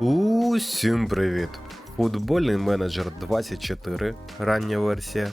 Усім привіт! Футбольний менеджер 24, рання версія,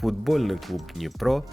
футбольний клуб Дніпро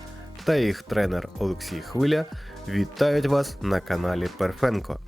та їх тренер Олексій Хвиля вітають вас на каналі Перфенко.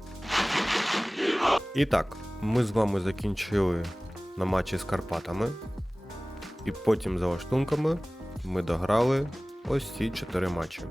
І так, ми з вами закінчили на матчі з Карпатами, і потім за лаштунками ми дограли ось ці 4 матчі.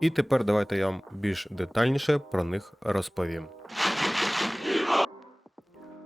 І тепер давайте я вам більш детальніше про них розповім.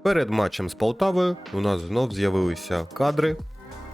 Перед матчем з Полтавою у нас знов з'явилися кадри,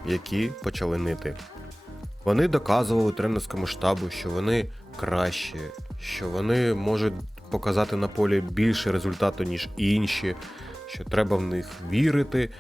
які почали нити. Вони доказували тренерському штабу, що вони кращі, що вони можуть показати на полі більше результату, ніж інші, що треба в них вірити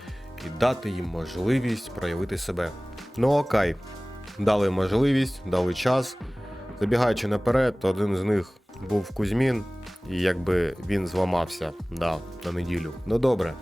і дати їм можливість проявити себе. Ну окей, дали можливість, дали час. Забігаючи наперед, один з них був Кузьмін, і якби він зламався да, на неділю. Ну добре,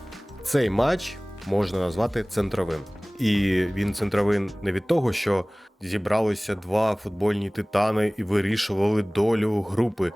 цей матч можна назвати центровим. І він центровим не від того, що зібралися два футбольні титани і вирішували долю групи.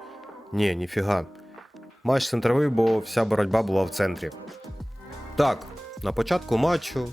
Ні, ніфіга. Матч центровий, бо вся боротьба була в центрі. Так, на початку матчу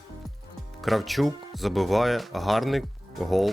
Кравчук забиває гарний гол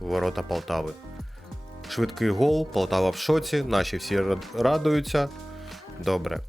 ворота Полтави. Швидкий гол, Полтава в шоці, наші всі радуються. Добре.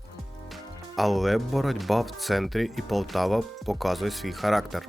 Але боротьба в центрі і Полтава показує свій характер.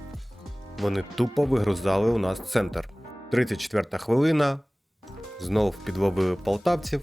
Вони тупо вигрузали у нас центр. 34 хвилина. Знов підловили полтавців.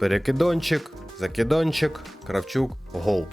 Перекидончик, закидончик, Кравчук, гол.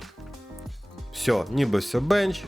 Все, ніби все бенч.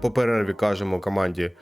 По перерві кажемо команді: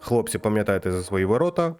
хлопці, пам'ятайте за свої ворота.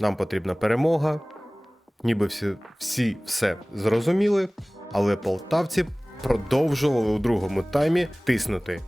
Нам потрібна перемога. Ніби всі, всі все зрозуміли, але полтавці продовжували у другому таймі тиснути.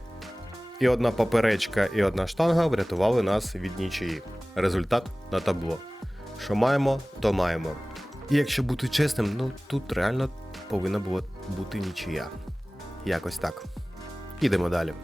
І одна поперечка, і одна штанга врятували нас від нічиї. Результат на табло. Що маємо, то маємо. І якщо бути чесним, ну тут реально повинна була бути нічия. Якось так. Ідемо далі.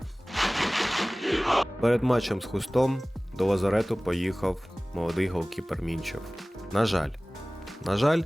Перед матчем з хустом до лазарету поїхав молодий голкіпер Мінчев. На жаль. На жаль,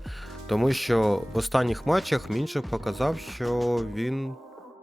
тому що в останніх матчах Мінчев показав, що він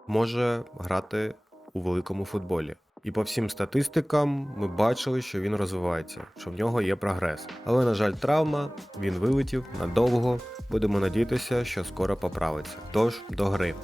може грати у великому футболі. І по всім статистикам ми бачили, що він розвивається, що в нього є прогрес. Але, на жаль, травма, він вилетів надовго. Будемо надіятися, що скоро поправиться. Тож до гри.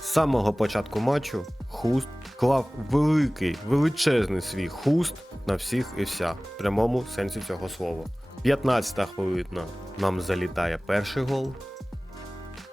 З самого початку матчу хуст клав великий, величезний свій хуст на всіх і вся, в прямому сенсі цього слова. 15 хвилина нам залітає перший гол.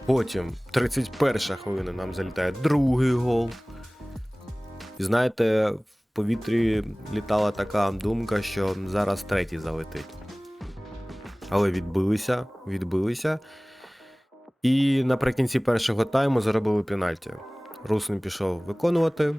Потім 31 хвилина нам залітає другий гол. І знаєте, в повітрі літала така думка, що зараз третій залетить. Але відбилися, відбилися. І наприкінці першого тайму заробили пенальті. Русин пішов виконувати.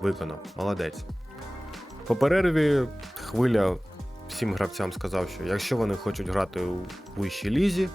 Виконав, молодець. По перерві хвиля всім гравцям сказав, що якщо вони хочуть грати у вищій лізі,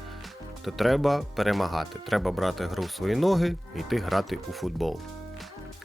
то треба перемагати. Треба брати гру в свої ноги і йти грати у футбол.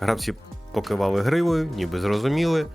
Гравці покивали гривою, ніби зрозуміли.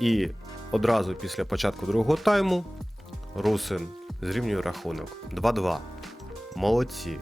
І одразу після початку другого тайму Русин зрівнює рахунок 2-2. Молодці.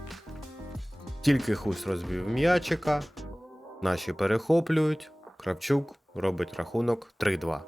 Тільки хуст розбив м'ячика, наші перехоплюють, Кравчук робить рахунок 3-2.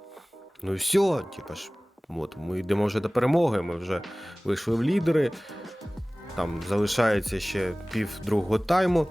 Ну і все, типа ж, от ми йдемо вже до перемоги, ми вже вийшли в лідери. Там залишається ще пів другого тайму.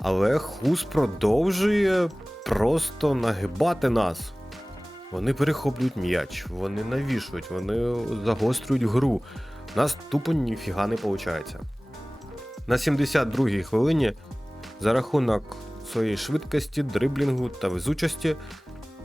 Але Хус продовжує просто нагибати нас. Вони перехоплюють м'яч, вони навішують, вони загострюють гру. У нас тупо ніфіга не виходить. На 72-й хвилині за рахунок своєї швидкості, дриблінгу та везучості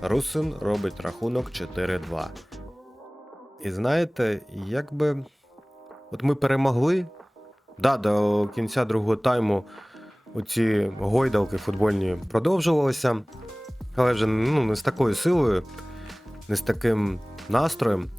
Русин робить рахунок 4-2. І знаєте, якби. От ми перемогли. Да, до кінця другого тайму оці гойдалки футбольні продовжувалися, але вже ну, не з такою силою, не з таким настроєм.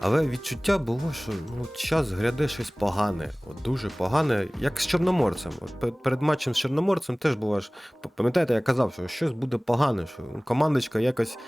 Але відчуття було, що ну, час гряде щось погане, от дуже погане, як з Чорноморцем. От перед матчем з Чорноморцем теж було ж. Пам'ятаєте, я казав, що щось буде погане, що командочка якось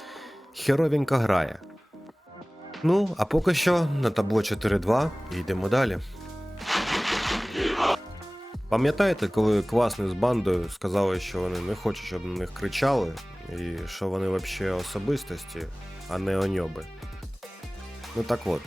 херовенько грає. Ну, а поки що на табло 4-2 і йдемо далі. Пам'ятаєте, коли квасни з бандою сказали, що вони не хочуть, щоб на них кричали, і що вони взагалі особистості, а не оньоби? Ну так от,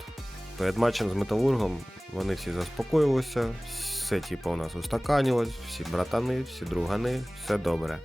перед матчем з металургом вони всі заспокоїлися, все типу у нас устаканилось, всі братани, всі другани, все добре.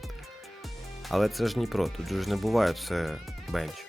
Але це ж Дніпро, тут ж не буває все бенч.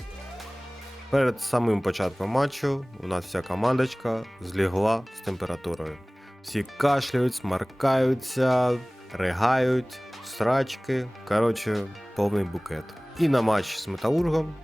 Перед самим початком матчу у нас вся командочка злігла з температурою. Всі кашляють, смаркаються, ригають, срачки. Коротше, повний букет. І на матч з металургом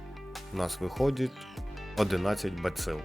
у нас виходять 11 бацил.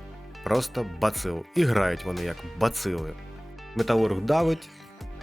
Просто бацил. І грають вони як бацили. Металург давить,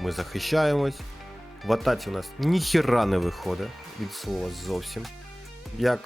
ми захищаємось. В атаці у нас ніхіра не виходить від слова зовсім. Як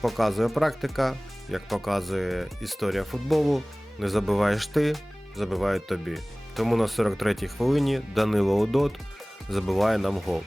показує практика, як показує історія футболу, не забиваєш ти, забивають тобі. Тому на 43-й хвилині Данило Удот забиває нам гол.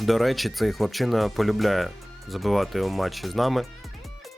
До речі, цей хлопчина полюбляє забивати у матчі з нами.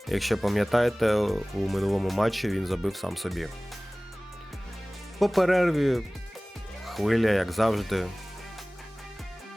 Якщо пам'ятаєте, у минулому матчі він забив сам собі. По перерві хвиля, як завжди,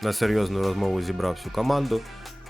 на серйозну розмову зібрав всю команду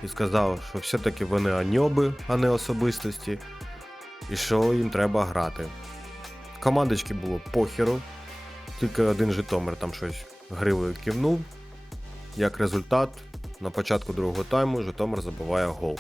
і сказав, що все-таки вони аньоби, а не особистості, і що їм треба грати. Командочки було похеру, тільки один Житомир там щось гривою кивнув. Як результат, на початку другого тайму Житомир забиває гол.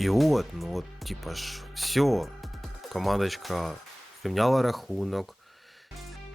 І от, ну от, типа ж, все. Командочка зрівняла рахунок.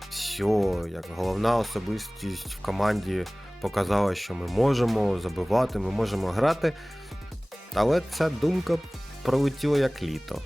Все, як головна особистість в команді показала, що ми можемо забивати, ми можемо грати. Але ця думка пролетіла як літо.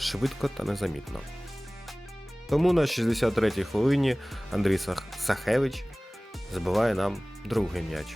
Швидко та незамітно. Тому на 63-й хвилині Андрій Сахевич забиває нам другий м'яч.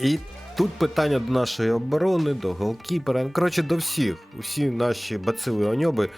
І тут питання до нашої оборони, до голкіпера. Коротше, до всіх. Усі наші бацили оньоби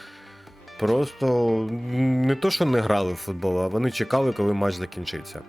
просто не то, що не грали в футбол, а вони чекали, коли матч закінчиться.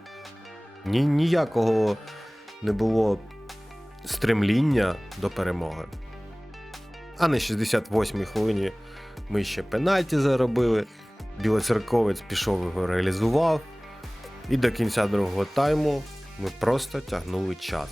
Ні, ніякого не було стремління до перемоги. А на 68-й хвилині ми ще пенальті заробили. Білоцерковець пішов його реалізував. І до кінця другого тайму ми просто тягнули час.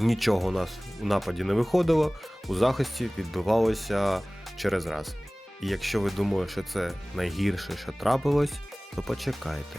Нічого у нас у нападі не виходило, у захисті відбивалося через раз. І якщо ви думаєте, що це найгірше, що трапилось, то почекайте.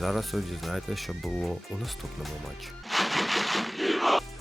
Зараз ви дізнаєтеся, що було у наступному матчі.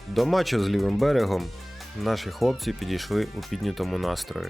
До матчу з лівим берегом наші хлопці підійшли у піднятому настрої.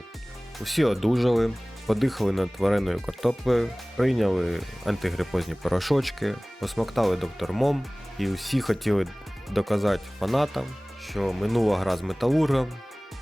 Усі одужали, подихали над вареною картоплею, прийняли антигрипозні порошочки, посмоктали доктор Мом, і усі хотіли доказати фанатам, що минула гра з металургом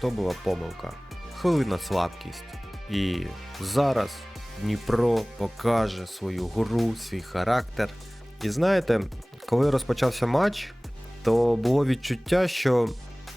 то була помилка. Хвилина слабкість. І зараз Дніпро покаже свою гру, свій характер. І знаєте, коли розпочався матч, то було відчуття, що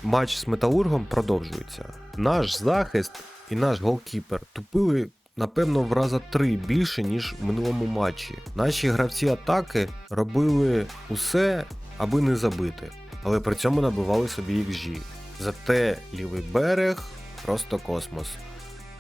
матч з металургом продовжується. Наш захист і наш голкіпер тупили, напевно, в раза три більше, ніж в минулому матчі. Наші гравці атаки робили усе, аби не забити, але при цьому набивали собі XG. Зате лівий берег просто космос.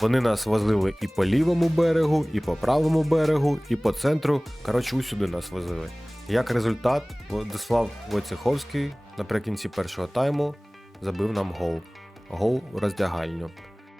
Вони нас возили і по лівому берегу, і по правому берегу, і по центру. Коротше, усюди нас возили. Як результат, Владислав Войцеховський наприкінці першого тайму забив нам гол. Гол у роздягальню.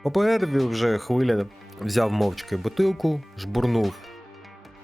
По перерві вже хвиля взяв мовчки бутилку, жбурнув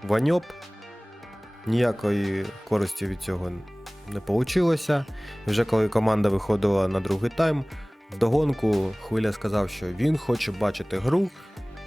ваньоп. Ніякої користі від цього не вийшло. Вже коли команда виходила на другий тайм, вдогонку хвиля сказав, що він хоче бачити гру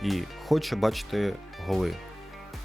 і хоче бачити голи.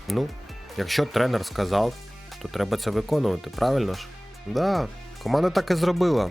Ну, якщо тренер сказав, то треба це виконувати, правильно ж? Да, команда так і зробила.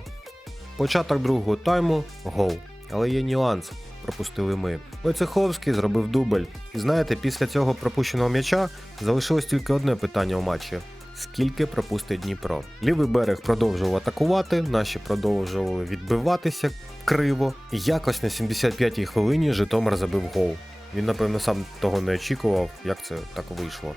Початок другого тайму гол. Але є нюанс. Пропустили ми. Войцеховський зробив дубль. І знаєте, після цього пропущеного м'яча залишилось тільки одне питання у матчі: скільки пропустить Дніпро? Лівий берег продовжував атакувати, наші продовжували відбиватися криво. І якось на 75-й хвилині Житомир забив гол. Він, напевно, сам того не очікував, як це так вийшло.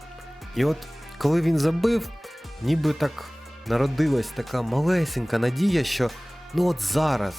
І от коли він забив, ніби так народилась така малесенька надія, що ну от зараз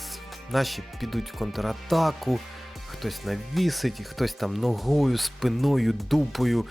наші підуть в контратаку, хтось навісить, хтось там ногою, спиною, дупою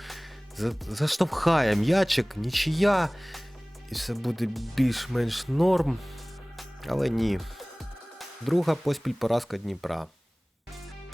заштовхає м'ячик, нічия. і все буде більш-менш норм. Але ні. Друга поспіль поразка Дніпра.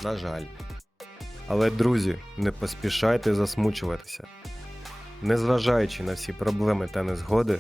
На жаль. Але, друзі, не поспішайте засмучуватися. Незважаючи на всі проблеми та незгоди,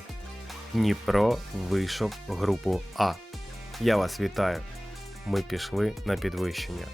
Дніпро вийшов в групу А. Я вас вітаю. Ми пішли на підвищення.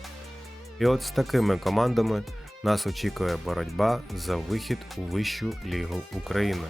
І от з такими командами нас очікує боротьба за вихід у Вищу Лігу України.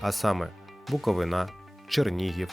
А саме Буковина, Чернігів,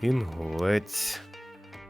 Інгулець,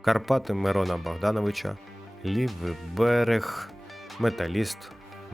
Карпати Мирона Богдановича, Лівий берег, Металіст,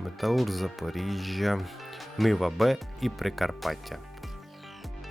Металург Запоріжжя, Нива Б і Прикарпаття.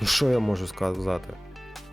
Ну що я можу сказати?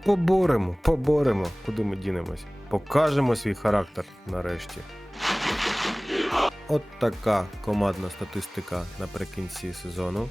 Поборемо, поборемо, куди ми дінемось. Покажемо свій характер нарешті. От така командна статистика наприкінці сезону.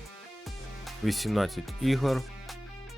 18 ігор,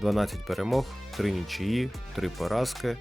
12 перемог, 3 нічиї, 3 поразки.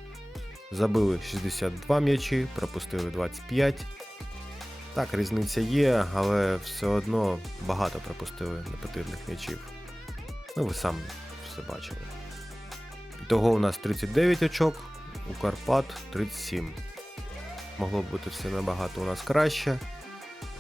Забили 62 м'ячі, пропустили 25. Так, різниця є, але все одно багато пропустили непотрібних м'ячів. Ну, ви самі все бачили. Того у нас 39 очок, у Карпат 37. Могло б бути все набагато у нас краще,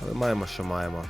але маємо, що маємо.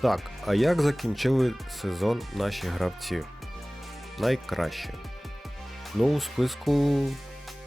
Так, а як закінчили сезон наші гравці? Найкраще. Ну, у списку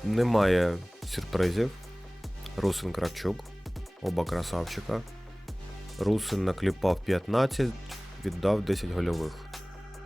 немає сюрпризів. Русин Кравчук, оба красавчика. Русин накліпав 15, віддав 10 гольових.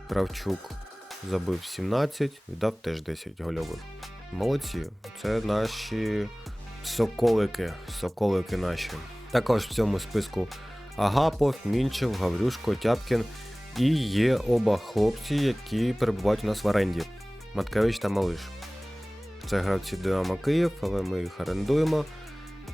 Кравчук забив 17, віддав теж 10 гольових. Молодці, це наші соколики, соколики наші. Також в цьому списку Агапов, Мінчев, Гаврюшко, Тяпкін і є оба хлопці, які перебувають у нас в оренді. Маткевич та Малиш. Це гравці Динамо Київ, але ми їх орендуємо.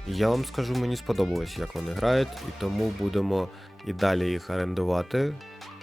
Я вам скажу, мені сподобалось, як вони грають, і тому будемо і далі їх орендувати,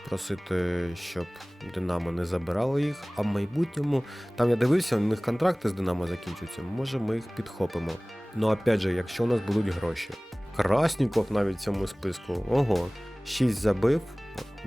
просити, щоб Динамо не забирало їх. А в майбутньому, там я дивився, у них контракти з Динамо закінчуються, може ми їх підхопимо. Ну опять же, якщо у нас будуть гроші. Красніков навіть в цьому списку. Ого, 6 забив,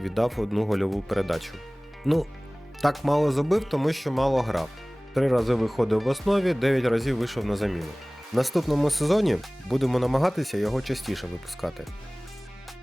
віддав одну гольову передачу. Ну, так мало забив, тому що мало грав. Три рази виходив в основі, 9 разів вийшов на заміну. В наступному сезоні будемо намагатися його частіше випускати.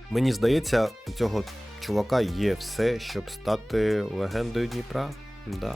Мені здається, у цього чувака є все, щоб стати легендою Дніпра. Да.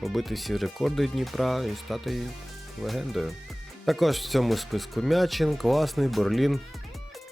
Побити всі рекорди Дніпра і стати легендою. Також в цьому списку Мячин, класний, Борлін.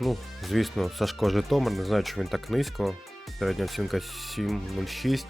Ну, звісно, Сашко Житомир, не знаю, чому він так низько. Середня оцінка 7.06.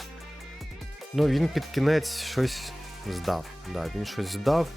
Ну, він під кінець щось здав. Да, він щось здав,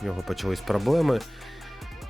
в нього почались проблеми.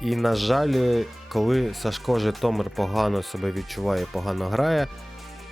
І, на жаль, коли Сашко Житомир погано себе відчуває, погано грає,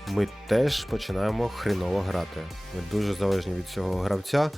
ми теж починаємо хріново грати. Ми дуже залежні від цього гравця.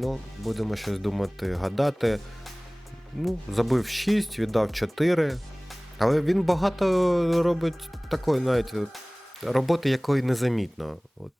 Ну, будемо щось думати, гадати. Ну, забив 6, віддав 4. Але він багато робить такої, знаєте, роботи, якої незамітно. От.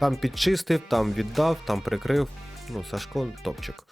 Там підчистив, там віддав, там прикрив. Ну, Сашко топчик.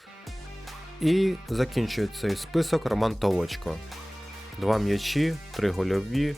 І закінчує цей список Роман Толочко. Два м'ячі, три гольові.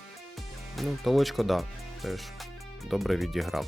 Ну, Толочко, да, теж добре відіграв.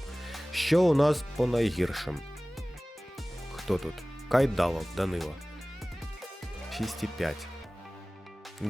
Що у нас по найгіршим? Хто тут? Кайдалов, Данила. 6,5.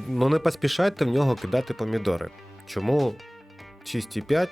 Ну не поспішайте в нього кидати помідори. Чому 6,5?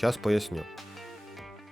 Зараз поясню.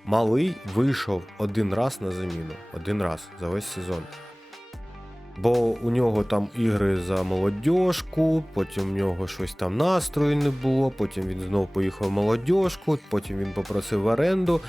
Малий вийшов один раз на заміну. Один раз за весь сезон. Бо у нього там ігри за молодіжку, потім в нього щось там настрою не було, потім він знов поїхав в молодіжку, потім він попросив в оренду.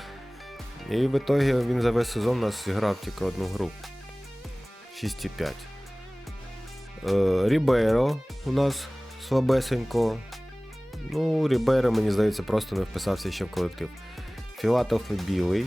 І в ітогі він за весь сезон у нас зіграв тільки одну гру. 6,5. Е, Рібейро у нас слабесенько. Ну, Рібейро, мені здається, просто не вписався ще в колектив. Філатов білий.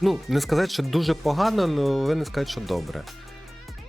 Ну, не сказати, що дуже погано, але не сказати, що добре.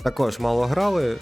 Також мало грали.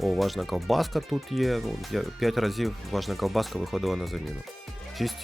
О, важна ковбаска тут є. 5 разів важна ковбаска виходила на заміну. 6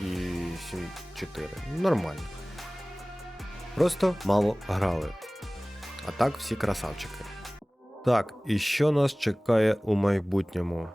і 7-4. Нормально. Просто мало грали. А так всі красавчики. Так, і що нас чекає у майбутньому?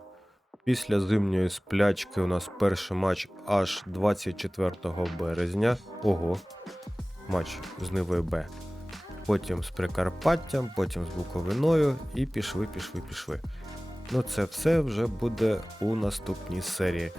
Після зимньої сплячки у нас перший матч аж 24 березня. Ого, матч з Нивою Б. Потім з Прикарпаттям, потім з Буковиною і пішли, пішли, пішли. Ну, це все вже буде у наступній серії.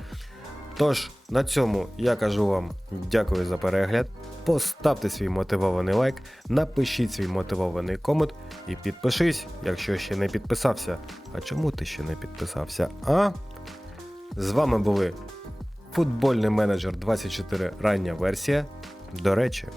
Тож, на цьому я кажу вам дякую за перегляд. Поставте свій мотивований лайк, напишіть свій мотивований комент і підпишись, якщо ще не підписався. А чому ти ще не підписався? А? З вами були футбольний менеджер 24 рання версія. До речі,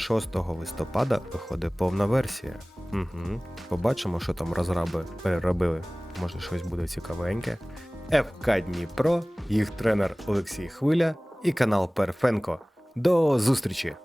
6 листопада виходить повна версія. Угу. Побачимо, що там розраби переробили. Може, щось буде цікавеньке. ФК Дніпро, їх тренер Олексій Хвиля і канал Перфенко. До зустрічі!